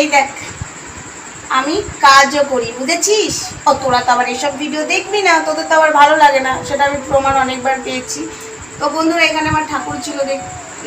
এই দেখ, আমি কাজও করি, বুঝেছিস? ও, তোরা তো আবার এসব ভিডিও দেখবি না, তোদের তো আবার ভালো লাগে না, সেটা আমি প্রমাণ অনেকবার পেয়েছি। তো বন্ধুরা, এখানে আমার ঠাকুর ছিল দেখ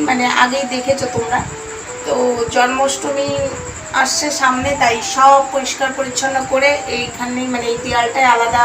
মানে আগেই দেখেছ তোমরা। তো জন্মাষ্টমী আসছে সামনে, তাই সব পরিষ্কার পরিচ্ছন্ন করে এইখানেই মানে এই দেয়ালটায় আলাদা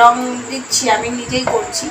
রং দিচ্ছি, আমি নিজেই করছি।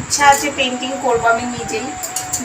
ইচ্ছা আছে পেন্টিং করব আমি নিজেই।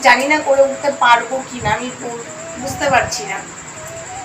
জানি না করে উঠতে পারব কি না আমি বুঝতে পারছি না।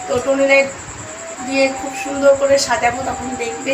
তো টুনি লাইট দিয়ে খুব সুন্দর করে সাজাবো তখন দেখবে।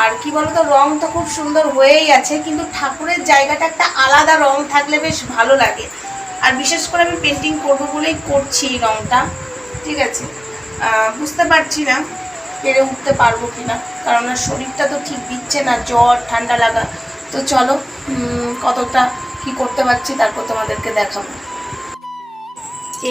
আর কি বলতো রং তো খুব সুন্দর হয়েই আছে, কিন্তু ঠাকুরের জায়গাটা একটা আলাদা রং থাকলে বেশ ভালো লাগে। আর বিশেষ করে আমি পেন্টিং করব বলেই করছি এই রংটা, ঠিক আছে? বুঝতে পারছি না পেরে উঠতে পারব কি না কারণ শরীরটা তো ঠিক দিচ্ছে না, জ্বর, ঠান্ডা লাগা। তো চলো কতটা কি করতে পারছি তারপর তোমাদেরকে দেখাবো।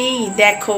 এই দেখো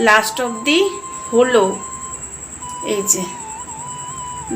লাস্ট অবধি হলো। এই যে।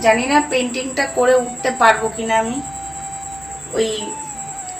জানি না পেন্টিংটা করে উঠতে পারব কিনা আমি। ওই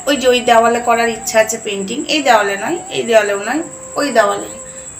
ওই যে ওই দেওয়ালে করার ইচ্ছা আছে পেন্টিং এই দেওয়ালে নয়, এই দেওয়ালেও নয়, ওই দেওয়ালে।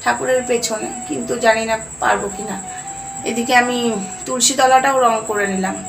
ঠাকুরের পেছনে, কিন্তু জানি না পারব কিনা। এদিকে আমি তুলসী তলাটাও রং করে নিলাম।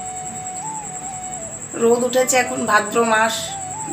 রোদ উঠেছে এখন, ভাদ্র মাস,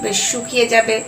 বেশ শুকিয়ে যাবে।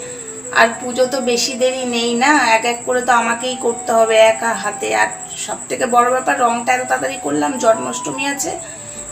আর পুজো তো বেশি দেরি নেই না? এক এক করে তো আমাকেই করতে হবে একা হাতে। আর সব থেকে বড় ব্যাপার, রংটা এত তাড়াতাড়ি করলাম, জন্মাষ্টমী আছে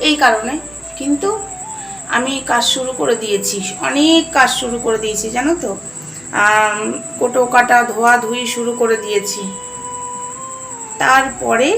এই কারণে। কিন্তু আমি কাজ শুরু করে দিয়েছি, অনেক কাজ শুরু করে দিয়েছি, জানো তো? কোটো কাটা, ধোয়া ধুই শুরু করে দিয়েছি। তারপরে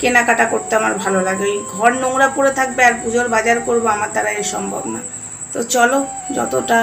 কেনাকাটা করতে আমার ভালো লাগে। ওই ঘর নোংরা পড়ে থাকবে আর পুজোর বাজার করব, আমার দ্বারা এ সম্ভব না। তো চলো, যতটা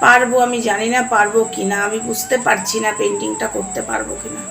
পারব আমি জানি না পারব কি না আমি বুঝতে পারছি না পেন্টিংটা করতে পারব কি না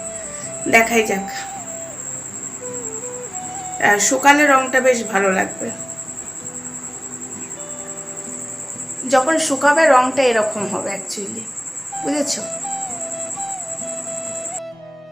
দেখাই যাক। সকালে রংটা বেশ ভালো লাগবে। যখন শুকাবে রংটা এরকম হবে অ্যাকচুয়ালি বুঝেছ?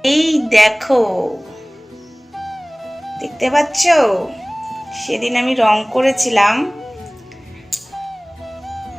এই দেখো। দেখতে পাচ্ছ? সেদিন আমি রং করেছিলাম।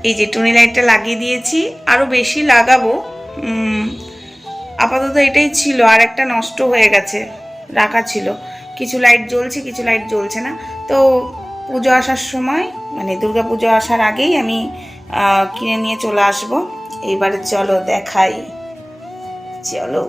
এই যে টুনি লাইটটা লাগিয়ে দিয়েছি আরও বেশি লাগাবো। আপাতত এটাই ছিল, আর একটা নষ্ট হয়ে গেছে, রাখা ছিল। কিছু লাইট জ্বলছে, কিছু লাইট জ্বলছে না। তো পুজো আসার সময় মানে দুর্গা পুজো আসার আগেই আমি কিনে নিয়ে চলে আসব। এইবারে চলো দেখাই। চলো।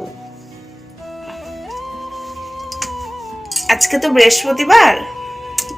আজকে তো বৃহস্পতিবার।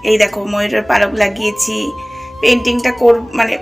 এই দেখো, ময়ূরের পালক লাগিয়েছি। পেন্টিংটা কর মানে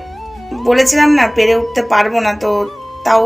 বলেছিলাম না, পেরে উঠতে পারব না, তো তাও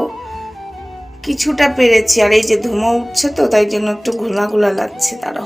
কিছুটা পেরেছি। আর এই যে ধুমো উঠছে তো, তাই জন্য একটু ঘোলা ঘোলা লাগছে তারও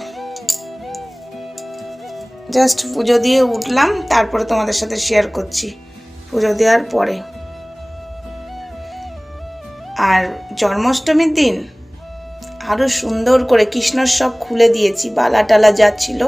জাস্ট পুজো দিয়ে উঠলাম, তারপরে তোমাদের সাথে শেয়ার করছি, পুজো দেওয়ার পরে। আর জন্মাষ্টমীর দিন আরও সুন্দর করে কৃষ্ণর সব খুলে দিয়েছি, বালা টালা যা ছিল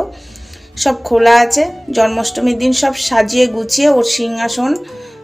সব খোলা আছে, জন্মাষ্টমীর দিন সব সাজিয়ে গুছিয়ে ওর সিংহাসন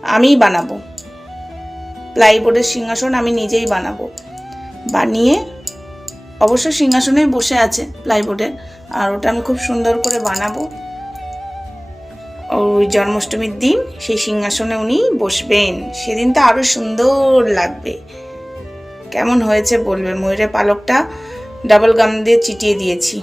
আমিই বানাবো। প্লাইবোর্ডের সিংহাসন আমি নিজেই বানাবো। বানিয়ে অবশ্য সিংহাসনেই বসে আছে প্লাইবোর্ডের আর ওটা আমি খুব সুন্দর করে বানাবো। ওই জন্মাষ্টমীর দিন সেই সিংহাসনে উনি বসবেন। সেদিন তো আরও সুন্দর লাগবে। কেমন হয়েছে বলবে? ময়ূরের পালকটা ডাবল গাম দিয়ে চিটিয়ে দিয়েছি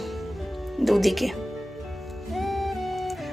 দুদিকে।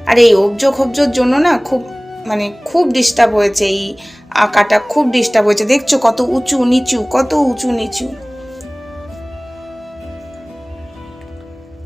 আর এই অবজো খবজোর জন্য না খুব মানে খুব ডিস্টার্ব হয়েছে এই আঁকাটা, খুব ডিস্টার্ব হয়েছে। দেখছ কত উঁচু, নিচু, কত উঁচু, নিচু।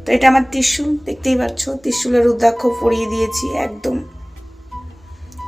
তো এটা আমার ত্রিশুল, দেখতেই পাচ্ছ, ত্রিশুলের রুদ্রাক্ষ পরিয়ে দিয়েছি একদম।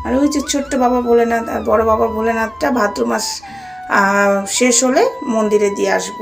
আর ওই যে ছোট্ট বাবা ভোলেনাথ আর বড় বাবা ভোলেনাথটা ভাদ্র মাস শেষ হলে মন্দিরে দিয়ে আসব।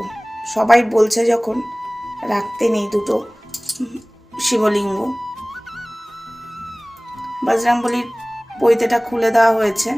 সবাই বলছে যখন, রাখতে নেই দুটো শিবলিঙ্গ। বজরাঙ্গলির পৈতেটা খুলে দেওয়া হয়েছে।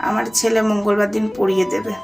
আমার ছেলে মঙ্গলবার দিন পরিয়ে দেবে।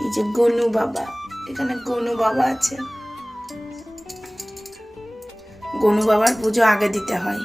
এই যে গনু বাবা, এখানে গনু বাবা আছে। গনু বাবার পুজো আগে দিতে হয়।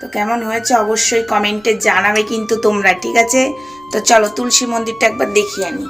তো কেমন হয়েছে অবশ্যই কমেন্টে জানাবে কিন্তু তোমরা, ঠিক আছে? তো চলো তুলসী মন্দিরটা একবার দেখিয়ে আনি।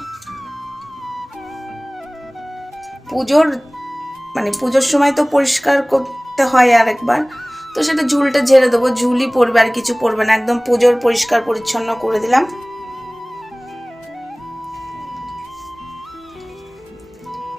পুজোর মানে পুজোর সময় তো পরিষ্কার করতে হয় আর একবার তো সেটা ঝুলটা ঝেড়ে দেবো, ঝুলই পড়বে আর কিছু পড়বে না। একদম পুজোর পরিষ্কার পরিচ্ছন্ন করে দিলাম।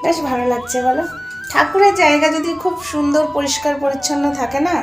বেশ ভালো লাগছে বলো। ঠাকুরের জায়গা যদি খুব সুন্দর, পরিষ্কার, পরিচ্ছন্ন থাকে না,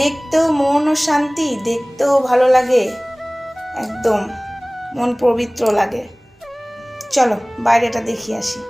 দেখতেও মন ও শান্তি, দেখতেও ভালো লাগে। একদম মন পবিত্র লাগে। চলো বাইরেটা দেখি আসি।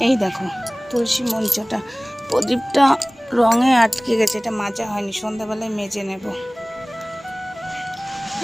এই দেখো, তুলসী মঞ্চটা। প্রদীপটা রঙে আটকে গেছে, এটা মাজা হয়নি, সন্ধ্যাবেলায় মেজে নেব।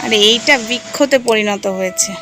আর এইটা বৃক্ষতে পরিণত হয়েছে।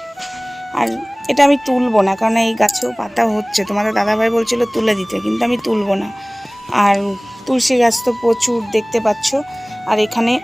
আর এটা আমি তুলবো না, কারণ এই গাছেও পাতা হচ্ছে। তোমাদের দাদাভাই বলছিল তুলে দিতে, কিন্তু আমি তুলবো না। আর তুলসী গাছ তো প্রচুর দেখতে পাচ্ছ। আর এখানে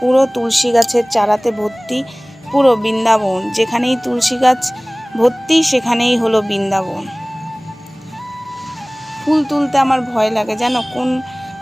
পুরো তুলসী গাছের চারাতে ভর্তি পুরো বৃন্দাবন। যেখানেই তুলসী গাছ ভর্তি, সেখানেই হলো বৃন্দাবন। ফুল তুলতে আমার ভয় লাগে। জানো, কোন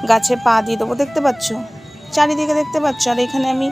গাছে পা দিয়ে দেবো? দেখতে পাচ্ছ? চারিদিকে দেখতে পাচ্ছ? আর এখানে আমি,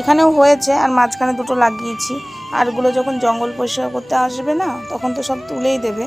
এখানেও হয়েছে, আর মাঝখানে দুটো লাগিয়েছি। আরগুলো যখন জঙ্গল পরিষ্কার করতে আসবে না, তখন তো সব তুলেই দেবে।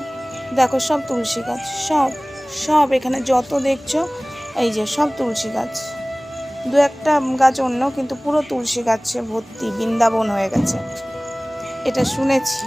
দেখো, সব তুলসী গাছ, সব সব এখানে যত দেখছ, এই যে সব তুলসী গাছ। দু একটা গাছ অন্য, কিন্তু পুরো তুলসী গাছে ভর্তি, বৃন্দাবন হয়ে গেছে। এটা শুনেছি,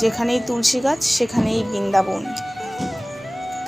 যেখানেই তুলসী গাছ, সেখানেই বৃন্দাবন।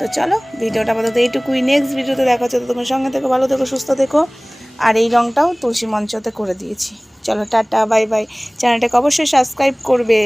তো চলো, ভিডিওটা আপাতত এইটুকুই। নেক্সট ভিডিওতে দেখা হচ্ছে তোমার সঙ্গে থেকো, ভালো থেকো, সুস্থ থেকো। আর এই রঙটাও তুলসী মঞ্চতে করে দিয়েছি। চলো, টাটা, বাই বাই। চ্যানেলটাকে অবশ্যই সাবস্ক্রাইব করবে।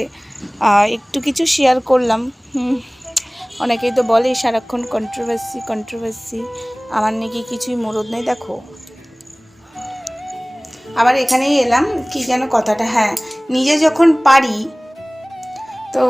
একটু কিছু শেয়ার করলাম। অনেকেই তো বলে, সারাক্ষণ কন্ট্রোভার্সি কন্ট্রোভার্সি আমার নাকি কিছুই মরদ নেই, দেখো। আবার এখানেই এলাম, কি যেন কথাটা হ্যাঁ। নিজে যখন পারি, তো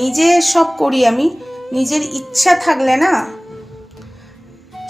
নিজে সব করি আমি নিজের ইচ্ছা থাকলে না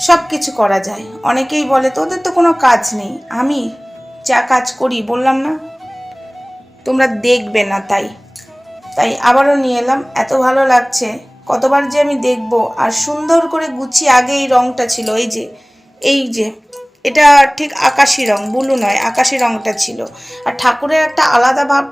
সব কিছু করা যায়। অনেকেই বলে, তোদের তো কোনো কাজ নেই। আমি যা কাজ করি, বললাম না। তোমরা দেখবে না তাই। তাই আবারও নিয়ে এলাম। এত ভালো লাগছে। কতবার যে আমি দেখব। আর সুন্দর করে গুছিয়ে আগে এই রঙটা ছিল। এই যে এই যে। এটা ঠিক আকাশি রং, বুলু নয়, আকাশি রংটা ছিল। আর ঠাকুরের একটা আলাদা ভাব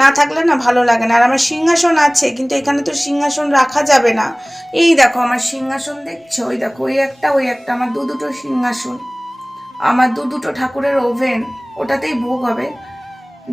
না থাকলে না ভালো লাগে না। আর আমার সিংহাসন আছে, কিন্তু এখানে তো সিংহাসন রাখা যাবে না। এই দেখো আমার সিংহাসন দেখছ? ওই দেখো, ওই একটা ওই একটা, আমার দু দুটো সিংহাসন। আমার দু দুটো ঠাকুরের ওভেন, ওটাতেই ভোগ হবে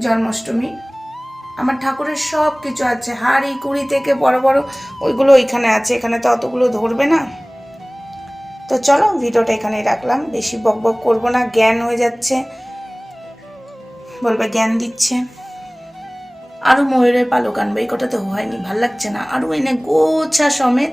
জন্মাষ্টমী। আমার ঠাকুরের সব কিছু আছে, হাড়ি, কুড়ি থেকে বড় বড়, ওইগুলো ওইখানে আছে। এখানে তো অতগুলো ধরবে না। তো চলো ভিডিওটা এখানেই রাখলাম। বেশি বক বক করব না, জ্ঞান হয়ে যাচ্ছে। বলবে জ্ঞান দিচ্ছে। আরও ময়ূরের পালক আনবে, এই কটা তো হয়নি, ভালো লাগছে না। আরও এনে গোছা সমেত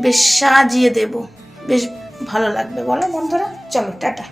বেশ সাজিয়ে দেব, বেশ ভালো লাগবে। বলো বন্ধুরা, চলো, টাটা।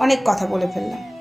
অনেক কথা বলে ফেললাম।